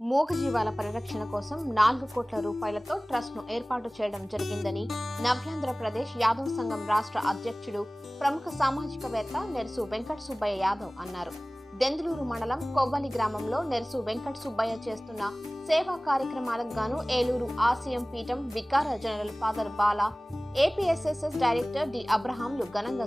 మూగజీవాల పరిరక్షణ కోసం నాలుగు కోట్ల రూపాయలతో ట్రస్ట్ను ఏర్పాటు చేయడం జరిగిందని నవ్యాంధ్రప్రదేశ్ యాదవ్ సంఘం రాష్ట్ర అధ్యక్షుడు ప్రముఖ సామాజికవేత్త నెర్సు వెంకట సుబ్బయ్య యాదవ్ అన్నారు. దెందులూరు మండలం కొవ్వలి గ్రామంలో నెర్సు వెంకట సుబ్బయ్య చేస్తున్న సేవా కార్యక్రమాలకు గాను ఏలూరు ఆసియం పీఠం vicar general father Bala APSSS director D అబ్రహాంలు ఘనంగా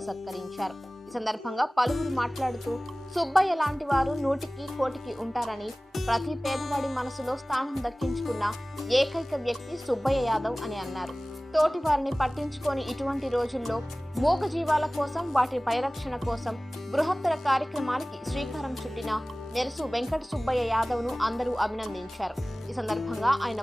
సత్కరించారు. ఈ సందర్భంగా పలువురు మాట్లాడుతూ సుబ్బయ్య లాంటి వారు నూటికి కోటికి ఉంటారని ప్రతి పేదవాడి మనసులో స్థానం దక్కించుకున్న ఏకైక వ్యక్తి సుబ్బయ్య యాదవ్ అని అన్నారు. తోటి వారిని పట్టించుకొని ఇటువంటి రోజుల్లో మూగజీవాల కోసం వాటి పరిరక్షణ కోసం బృహత్తర కార్యక్రమానికి శ్రీకారం చుట్టిన నెరసు వెంకట సుబ్బయ్య యాదవ్ను అందరూ అభినందించారు. ఈ సందర్భంగా ఆయన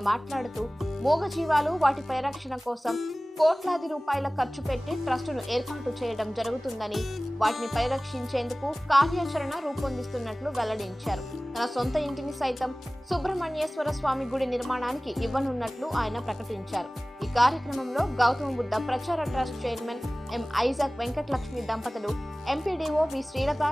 మాట్లాడుతూ మూగజీవాలు వాటి పరిరక్షణ కోసం కోట్లాది రూపాయల ఖర్చు పెట్టి ట్రస్టును ఏర్పాటు చేయడం జరుగుతుందని వాటిని పరిరక్షించేందుకు కార్యాచరణ రూపొందిస్తున్నట్లు వెల్లడించారు. తన సొంత ఇంటిని సైతం సుబ్రహ్మణ్యేశ్వర స్వామి గుడి నిర్మాణానికి ఇవ్వనున్నట్లు ఆయన ప్రకటించారు. ఈ కార్యక్రమంలో గౌతమ బుద్ధ ప్రచార trust chairman M Isaac Venkatalakshmi దంపతులు ఎంపీడీఓ వి శ్రీలత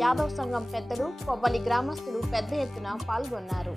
యాదవ్ సంఘం పెద్దలు కొవ్వలి గ్రామస్తులు పెద్ద ఎత్తున పాల్గొన్నారు.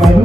కాదు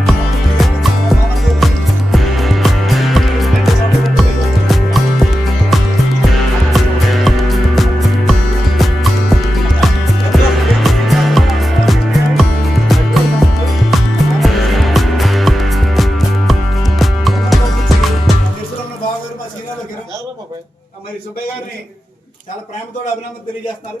చాలా ప్రేమతో అభినందన తెలియజేస్తున్నారు.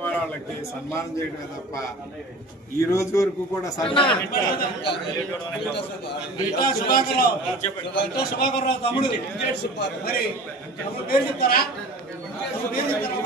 వాళ్ళకి సన్మానం చేయడమే తప్ప ఈ రోజు వరకు కూడా సన్మానం తమ్ముడు. మరి తమ్ముడు పేరు చెప్తారా? తమ్ముడు పేరు చెప్తారా?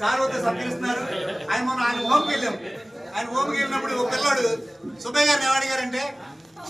సార్ వద్ద సత్కరిస్తున్నారు. ఆయన మొన్న ఆయన హోమ్కి వెళ్ళాం ఆయన హోమ్కి వెళ్ళినప్పుడు ఒక పిల్లాడు సుబ్బయ్య ఏమడిగారంటే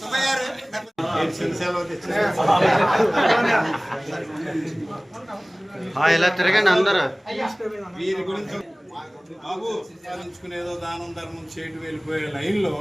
సుబ్బయ్య గారు సెలవు తెచ్చారు? ఆ, ఇలా తిరగండి అందరూ. వీరి గురించి బాబు సాధించుకునేదో దానం ధర్మం చేయటం వెళ్ళిపోయే లైన్లో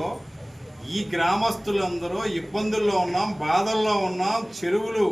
ఈ గ్రామస్తులందరూ ఇబ్బందుల్లో ఉన్నాం బాధల్లో ఉన్నాం చెరువులు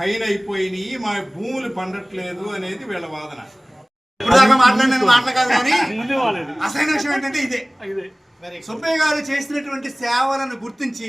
పైన అయిపోయినాయి మా భూములు పండట్లేదు అనేది వీళ్ళ వాదన. ఇప్పుడు మాట్లాడిన మాటలు కాదు కానీ అసలైన విషయం ఏంటంటే ఇదే. సుబ్బయ్య గారు చేసినటువంటి సేవలను గుర్తించి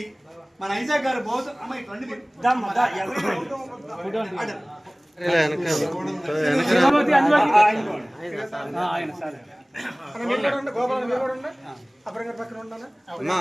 మన ఐజాక్ గారు రండి.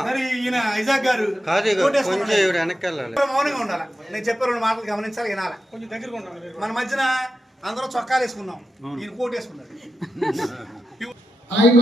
మీరు. ఈయన ఐజాక్ గారు కాదు ఇక కోట్ కొంచెం వేసుకున్నాడు. ఇవిడ వెనక్కి వెళ్ళాలి మౌనంగా ఉండాలి? నేను చెప్పే రెండు మాటలు గమనించాలి వినాలి? కొంచెం దగ్గరగా ఉండాలి మన మధ్యన అందరూ చొక్కాలు వేసుకున్నాం. ఈయన కోట్ వేసుకున్నాడు ఆయన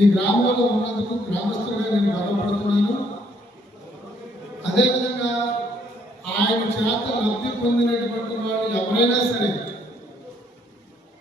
ఈ గ్రామంలో ఉన్నందుకు గ్రామస్తులుగా నేను గర్వపడుతున్నాను. అదేవిధంగా ఆయన చేత లబ్ధి పొందినటువంటి వాళ్ళు ఎవరైనా సరే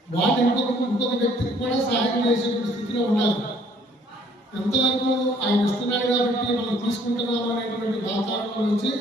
వాళ్ళు ఇంకొక ఇంకొక వ్యక్తికి కూడా సహాయం చేసేటువంటి స్థితిలో ఉన్నారు. ఎంతవరకు ఆయన ఇస్తున్నాడు కాబట్టి మనం తీసుకుంటున్నాము అనేటువంటి వాతావరణం నుంచి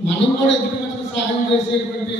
మనం కూడా ఎదుటి సహాయం చేసేటువంటి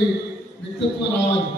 వ్యక్తిత్వం రావాలి.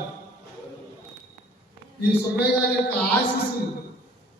ఈ సుబ్బయ్య గారి యొక్క ఆశీస్సు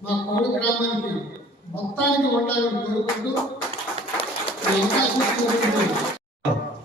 మా కోడి గ్రామానికి మొత్తానికి ఉండాలని కోరుకుంటూ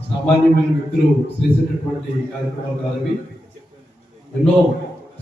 సామాన్యమైన వ్యక్తులు చేసేటటువంటి కార్యక్రమాలు కాదు ఎన్నో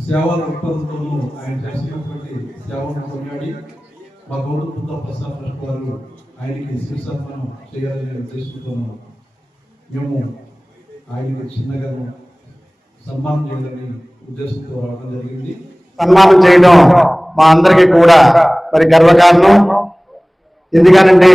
సేవా దృక్పథంతోనూ ఆయన చేసినటువంటి సేవను కొనియాడి మా గౌరవ బుద్ధ ప్రసాద్ ట్రస్ట్ వారు ఆయనకి శిరసన్మానం చేయాలనే ఉద్దేశంతోనూ మేము ఆయనకి చిన్నగా సన్మానం చేయాలని ఉద్దేశంతో రావడం జరిగింది. సన్మానం చేయడం మా అందరికీ కూడా మరి గర్వకారణం. ఎందుకనంటే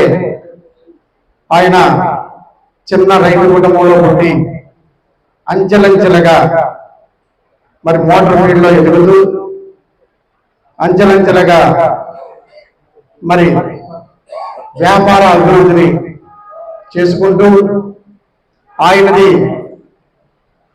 ఆయన చిన్న రైతు కుటుంబంలో పుట్టి అంచెలంచెలుగా మరి మోటార్ ఫీల్డ్లో ఎదుగుతూ అంచెలంచెలుగా మరి వ్యాపార అభివృద్ధిని చేసుకుంటూ ఆయనది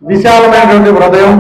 విశాలమైనటువంటి హృదయం.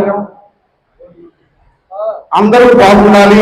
అందరూ బాగుండాలి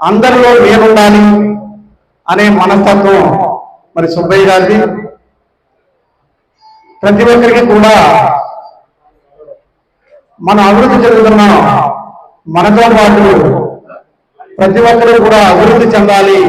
అందరిలో నేనుండాలి అనే మనస్తత్వం మరి సుబ్బయ్య గారిది. ప్రతి ఒక్కరికి కూడా మన అభివృద్ధి చెందుతున్న. మనతో పాటు ప్రతి ఒక్కరూ కూడా అభివృద్ధి చెందాలి.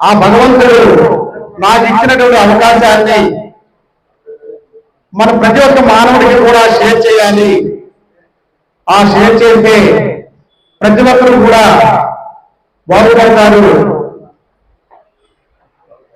ఆ భగవంతుడు నాకు ఇచ్చినటువంటి అవకాశాన్ని మన ప్రతి ఒక్క మానవుడికి కూడా షేర్ చేయాలి. ఆ షేర్ చేస్తే ప్రతి ఒక్కరూ కూడా బాగుపడతారు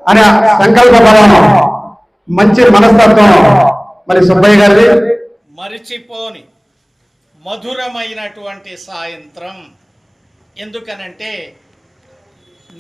అనే సంకల్ప బలం మంచి మనస్తత్వం మరి సుబ్బయ్య గారిది? మరిచిపోని మధురమైనటువంటి సాయంత్రం. ఎందుకనంటే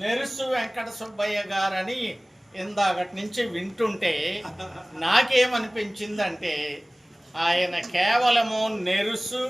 నెరుసు వెంకట సుబ్బయ్య గారని ఇందాకటి నుంచి వింటుంటే నాకేమనిపించిందంటే ఆయన కేవలము నెరుసు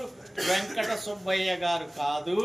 వెంకట సుబ్బయ్య గారు కాదు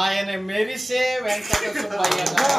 ఆయన మెరిసే వెంకట సుబ్బయ్య గారు.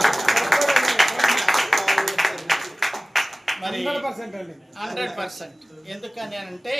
హండ్రెడ్ పర్సెంట్ ఎందుకని అంటే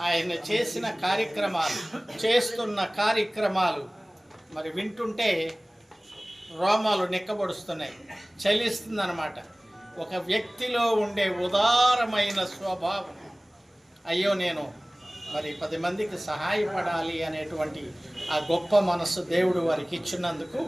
ఆయన చేసిన కార్యక్రమాలు చేస్తున్న కార్యక్రమాలు మరి వింటుంటే రోమాలు నిక్కబడుస్తున్నాయి చలిస్తుందన్నమాట. ఒక వ్యక్తిలో ఉండే ఉదారమైన స్వభావం. అయ్యో నేను మరి పది మందికి సహాయపడాలి అనేటువంటి ఆ గొప్ప మనస్సు దేవుడు వారికి ఇచ్చినందుకు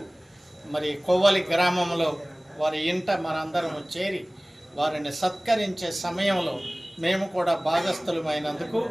మరి కొవ్వలి గ్రామంలో వారి ఇంట మనందరం చేరి వారిని సత్కరించే సమయంలో మేము కూడా భాగస్థులమైనందుకు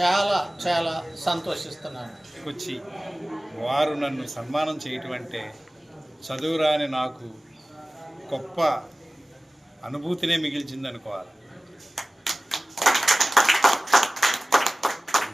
చాలా చాలా సంతోషిస్తున్నాను వచ్చి వారు నన్ను సన్మానం చేయటం అంటే చదువురాని నాకు గొప్ప అనుభూతినే మిగిల్చింది అనుకోవాలి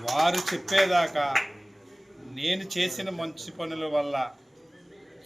వారు చెప్పేదాకా నేను చేసిన మంచి పనుల వల్ల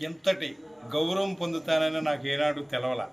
ఎంతటి గౌరవం పొందుతానని నాకు ఏనాడు తెలవల.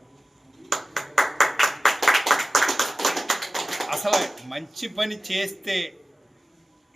అసలు మంచి పని చేస్తే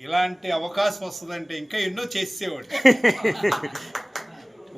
ఇలాంటి అవకాశం వస్తుందంటే ఇంకా ఎన్నో చేసేవాడు.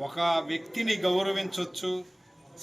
ఒక వ్యక్తిని గౌరవించవచ్చు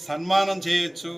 సన్మానం చేయొచ్చు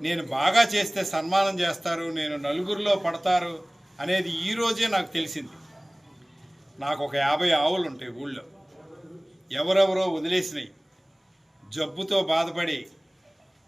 నేను బాగా చేస్తే సన్మానం చేస్తారు నేను నలుగురిలో పడతారు అనేది ఈ రోజే నాకు తెలిసింది. నాకు ఒక యాభై ఆవులు ఉంటాయి ఊళ్ళో. ఎవరెవరో వదిలేసినాయి. జబ్బుతో బాధపడి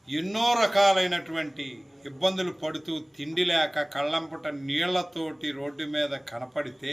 ఎన్నో రకాలైనటువంటి ఇబ్బందులు పడుతూ తిండి లేక కళ్ళంపుట నీళ్ళతోటి రోడ్డు మీద కనపడితే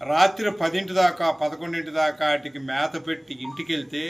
రాత్రి పదింటి దాకా పదకొండింటి దాకా వాటికి మేత పెట్టి ఇంటికి వెళ్తే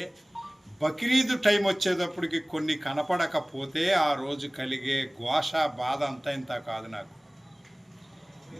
బక్రీదు టైం వచ్చేటప్పటికి కొన్ని కనపడకపోతే ఆ రోజు కలిగే ఘోష బాధ అంతా ఇంత కాదు నాకు.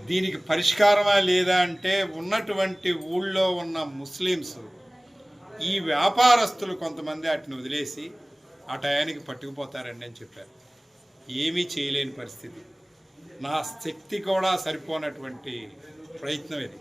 దీనికి పరిష్కారమా లేదా అంటే ఉన్నటువంటి ఊళ్ళో ఉన్న ముస్లిమ్స్ ఈ వ్యాపారస్తులు కొంతమంది వాటిని వదిలేసి ఆ టయానికి పట్టుకుపోతారండి అని చెప్పారు ఏమీ చేయలేని పరిస్థితి. నా శక్తి కూడా సరిపోనటువంటి ప్రయత్నం ఇది.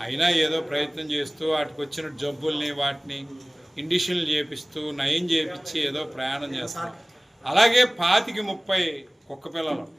అయినా ఏదో ప్రయత్నం చేస్తూ వాటికి వచ్చిన జబ్బుల్ని వాటిని ఇండిషన్లు చేపిస్తూ నయం చేపించి ఏదో ప్రయాణం చేస్తాం. అలాగే పాతికి ముప్పై కుక్క పిల్లలు.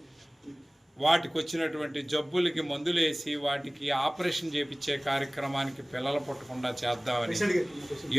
వాటికి వచ్చినటువంటి జబ్బులకి మందులు వేసి వాటికి ఆపరేషన్ చేపించే కార్యక్రమానికి పిల్లలు పుట్టకుండా చేద్దామని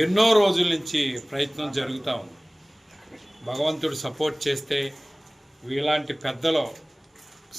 ఎన్నో రోజుల నుంచి ప్రయత్నం జరుగుతూ ఉంది. భగవంతుడు సపోర్ట్ చేస్తే వీలాంటి పెద్దలు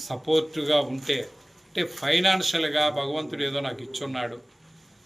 సపోర్టుగా ఉంటే అంటే ఫైనాన్షియల్గా భగవంతుడు ఏదో నాకు ఇచ్చున్నాడు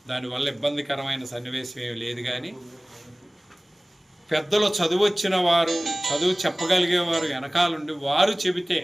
దానివల్ల ఇబ్బందికరమైన సన్నివేశం ఏమి లేదు కానీ పెద్దలు చదువు వచ్చిన వారు చదువు చెప్పగలిగేవారు వెనకాలండి వారు చెబితే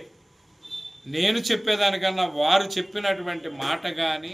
నేను చెప్పేదానికన్నా వారు చెప్పినటువంటి మాట కానీ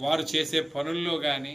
వారు చేసే పనుల్లో కానీ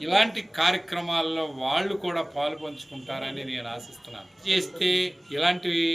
ఇలాంటి కార్యక్రమాల్లో వాళ్ళు కూడా పాలు పంచుకుంటారని నేను ఆశిస్తున్నాను. చేస్తే ఇలాంటివి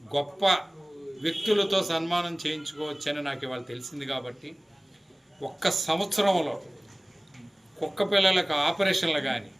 గొప్ప వ్యక్తులతో సన్మానం చేయించుకోవచ్చని నాకు ఇవాళ తెలిసింది కాబట్టి ఒక్క సంవత్సరంలో కుక్క పిల్లలకు ఆపరేషన్లు కానీ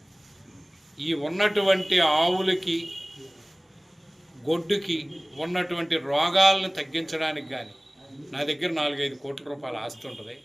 ఈ ఉన్నటువంటి ఆవులకి గొడ్డుకి ఉన్నటువంటి రోగాలను తగ్గించడానికి కానీ నా దగ్గర నాలుగైదు కోట్ల రూపాయల ఆస్తి ఉంటుంది.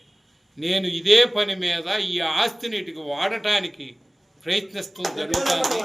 నేను ఇదే పని మీద ఈ ఆస్తిని ఇటుకు వాడటానికి ప్రయత్నిస్తూ జరుగుతుంది.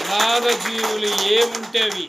అనాథ జీవులు ఏముంటే అవి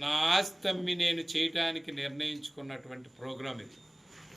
నా ఆస్తమ్మి నేను చేయటానికి నిర్ణయించుకున్నటువంటి ప్రోగ్రాం ఇది.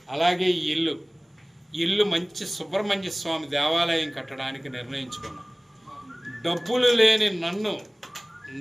అలాగే ఈ ఇల్లు ఇల్లు మంచి సుబ్రహ్మణ్య స్వామి దేవాలయం కట్టడానికి నిర్ణయించుకున్నాను డబ్బులు లేని నన్ను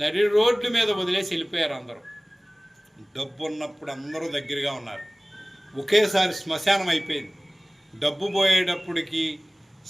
నడి రోడ్ల మీద వదిలేసి వెళ్ళిపోయారు అందరూ. డబ్బు ఉన్నప్పుడు అందరూ దగ్గరగా ఉన్నారు. ఒకేసారి శ్మశానం అయిపోయింది. డబ్బు పోయేటప్పటికి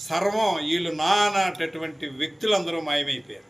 సర్వం వీళ్ళు నానటువంటి వ్యక్తులందరూ మాయమైపోయారు.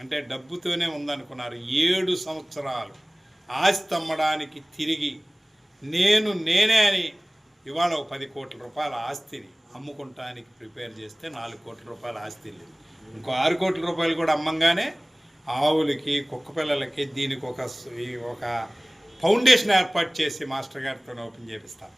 అంటే డబ్బుతోనే ఉందనుకున్నారు. ఏడు సంవత్సరాలు ఆస్తి అమ్మడానికి తిరిగి నేను నేనే అని ఇవాళ ఒక పది కోట్ల రూపాయల ఆస్తిని అమ్ముకుంటానికి ప్రిపేర్ చేస్తే నాలుగు కోట్ల రూపాయల ఆస్తి లేదు ఇంకో ఆరు కోట్ల రూపాయలు కూడా అమ్మంగానే ఆవులకి కుక్క పిల్లలకి దీనికి ఒక ఈ ఒక ఫౌండేషన్ ఏర్పాటు చేసి మాస్టర్ గారితో ఓపెన్ చేపిస్తాను.